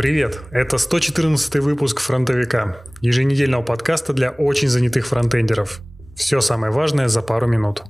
Привет! Это 114 выпуск «Фронтовика» – еженедельного подкаста для очень занятых фронтендеров. Все самое важное за пару минут.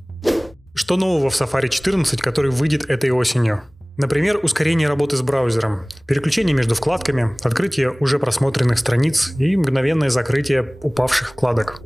Что нового в Safari 14, который выйдет этой осенью? Например, ускорение работы с браузером, переключение между вкладками, открытие уже просмотренных страниц и мгновенное закрытие упавших вкладок.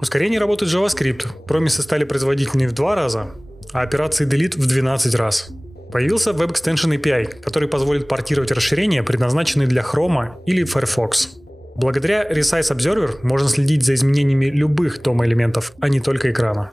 Ускорение работы JavaScript. Промисы стали производительнее в два раза, а операции delete в 12 раз. Появился Web Extension API, который позволит портировать расширения, предназначенные для Chrome или Firefox. Благодаря Resize Observer можно следить за изменениями любых дома-элементов, а не только экрана.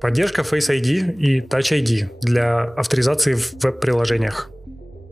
Поддержка Face ID и Touch ID для авторизации в веб-приложениях.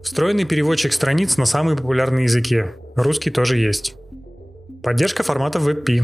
Встроенный переводчик страниц на самые популярные языки. Русский тоже есть. Поддержка формата WebP.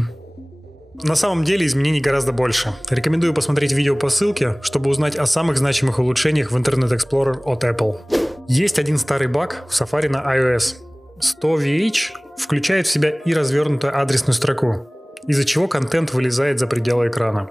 На самом деле изменений гораздо больше. Рекомендую посмотреть видео по ссылке, чтобы узнать о самых значимых улучшениях в Internet Explorer от Apple. Есть один старый баг в Safari на iOS. 100VH включает в себя и развернутую адресную строку, из-за чего контент вылезает за пределы экрана.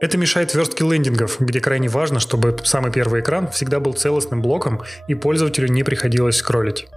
Это мешает верстке лендингов, где крайне важно, чтобы самый первый экран всегда был целостным блоком и пользователю не приходилось скроллить.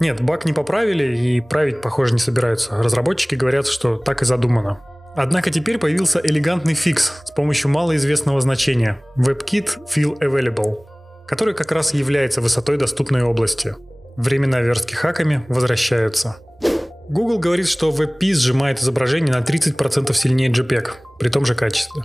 Нет, баг не поправили и править, похоже, не собираются. Разработчики говорят, что так и задумано. Однако теперь появился элегантный фикс с помощью малоизвестного значения WebKit Feel Available, который как раз является высотой доступной области. Времена верстки хаками возвращаются. Google говорит, что WebP сжимает изображение на 30% сильнее JPEG при том же качестве.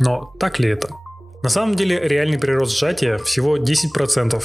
Но так ли это? На самом деле реальный прирост сжатия всего 10%,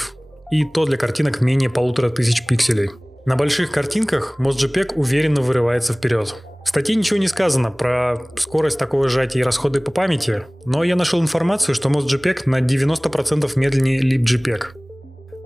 и то для картинок менее полутора тысяч пикселей. На больших картинках MozJPEG уверенно вырывается вперед. В статье ничего не сказано про скорость такого сжатия и расходы по памяти, но я нашел информацию, что MozJPEG на 90% медленнее LibJPEG.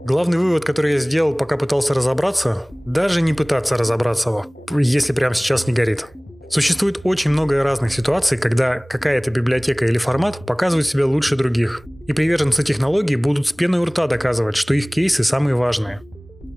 Главный вывод, который я сделал, пока пытался разобраться, даже не пытаться разобраться, если прямо сейчас не горит. Существует очень много разных ситуаций, когда какая-то библиотека или формат показывает себя лучше других. И приверженцы технологий будут с пеной у рта доказывать, что их кейсы самые важные.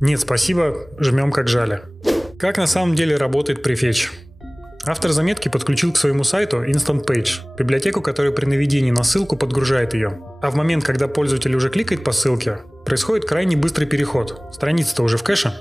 Нет, спасибо, жмем как жали. Как на самом деле работает Prefetch? Автор заметки подключил к своему сайту Instant Page, библиотеку, которая при наведении на ссылку подгружает ее. А в момент, когда пользователь уже кликает по ссылке, происходит крайне быстрый переход. Страница-то уже в кэше.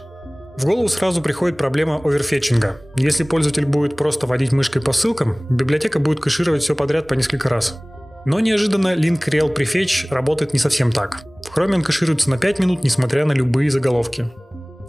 В голову сразу приходит проблема оверфетчинга. Если пользователь будет просто водить мышкой по ссылкам, библиотека будет кэшировать все подряд по несколько раз. Но неожиданно link rel prefetch работает не совсем так. В Chrome он кэшируется на 5 минут, несмотря на любые заголовки.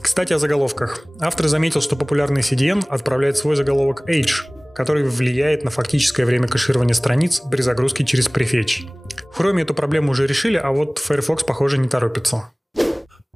Кстати, о заголовках. Автор заметил, что популярный CDN отправляет свой заголовок H, который влияет на фактическое время кэширования страниц при загрузке через Prefetch. В Chrome эту проблему уже решили, а вот Firefox, похоже, не торопится.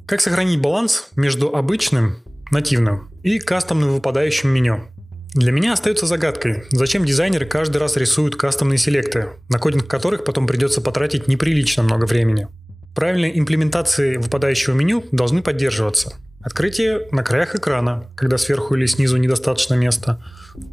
Как сохранить баланс между обычным, нативным и кастомным выпадающим меню? Для меня остается загадкой, зачем дизайнеры каждый раз рисуют кастомные селекты, на кодинг которых потом придется потратить неприлично много времени. Правильные имплементации выпадающего меню должны поддерживаться. Открытие на краях экрана, когда сверху или снизу недостаточно места.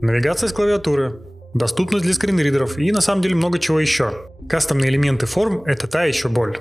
Навигация с клавиатуры. Доступность для скринридеров и на самом деле много чего еще. Кастомные элементы форм – это та еще боль.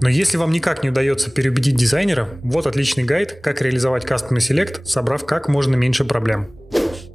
Но если вам никак не удается переубедить дизайнера, вот отличный гайд, как реализовать кастомный селект, собрав как можно меньше проблем.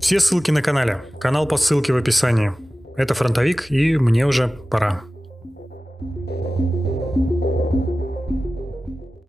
Все ссылки на канале. Канал по ссылке в описании. Это фронтовик, и мне уже пора.